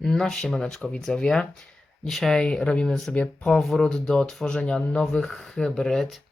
No, siemaneczko widzowie. Dzisiaj robimy sobie powrót do tworzenia nowych hybryd.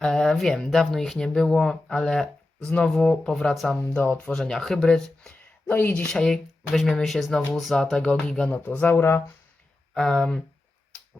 E, wiem, dawno ich nie było, ale znowu powracam do tworzenia hybryd. No i dzisiaj weźmiemy się znowu za tego giganotozaura. Em,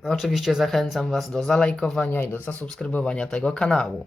oczywiście zachęcam Was do zalajkowania i do zasubskrybowania tego kanału.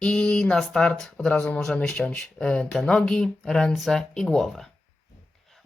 I na start od razu możemy ściąć e, te nogi, ręce i głowę.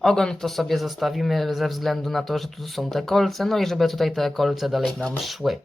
Ogon to sobie zostawimy ze względu na to, że tu są te kolce, no i żeby tutaj te kolce dalej nam szły.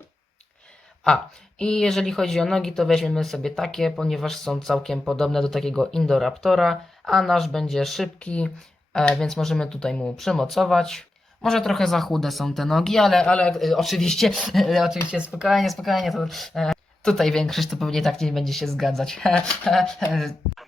A, i jeżeli chodzi o nogi, to weźmiemy sobie takie, ponieważ są całkiem podobne do takiego Indoraptora, a nasz będzie szybki, e, więc możemy tutaj mu przymocować. Może trochę za chude są te nogi, ale, ale e, oczywiście, oczywiście spokojnie, spokojnie, to e, tutaj większość to pewnie tak nie będzie się zgadzać.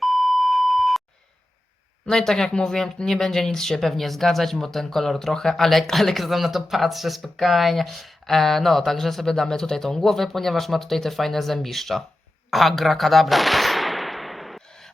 No i tak jak mówiłem, nie będzie nic się pewnie zgadzać, bo ten kolor trochę, ale, ale kto tam na to patrzy, spokojnie. E, no, także sobie damy tutaj tą głowę, ponieważ ma tutaj te fajne zębiszcza. Agrakadabra.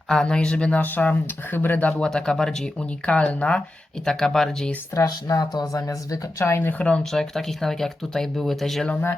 A no i żeby nasza hybryda była taka bardziej unikalna i taka bardziej straszna, to zamiast zwyczajnych rączek, takich nawet jak tutaj były te zielone,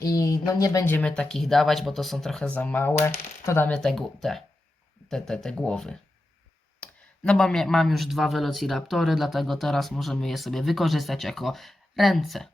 i no nie będziemy takich dawać, bo to są trochę za małe, to damy te, te, te, te, te głowy. No bo mam już dwa Velociraptory, dlatego teraz możemy je sobie wykorzystać jako ręce.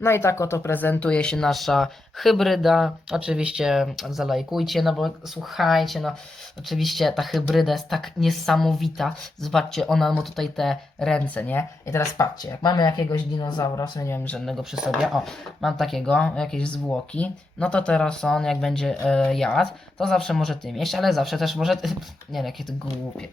No i tak oto prezentuje się nasza hybryda. Oczywiście zalajkujcie, no bo słuchajcie, no oczywiście ta hybryda jest tak niesamowita. Zobaczcie, ona ma tutaj te ręce, nie? I teraz patrzcie, jak mamy jakiegoś dinozaura, w nie mam żadnego przy sobie, o, mam takiego, jakieś zwłoki, no to teraz on jak będzie e, jadł, to zawsze może tym jeść, ale zawsze też może, nie wiem, jakie to głupie.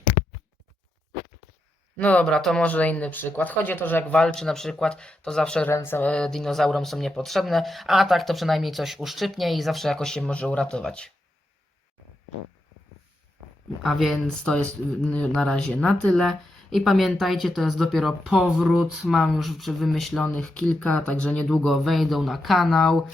No dobra, to może inny przykład. Chodzi o to, że jak walczy na przykład, to zawsze ręce e, dinozaurom są niepotrzebne, a tak to przynajmniej coś uszczypnie i zawsze jakoś się może uratować. A więc to jest y, na razie na tyle. I pamiętajcie, to jest dopiero powrót. Mam już wymyślonych kilka, także niedługo wejdą na kanał.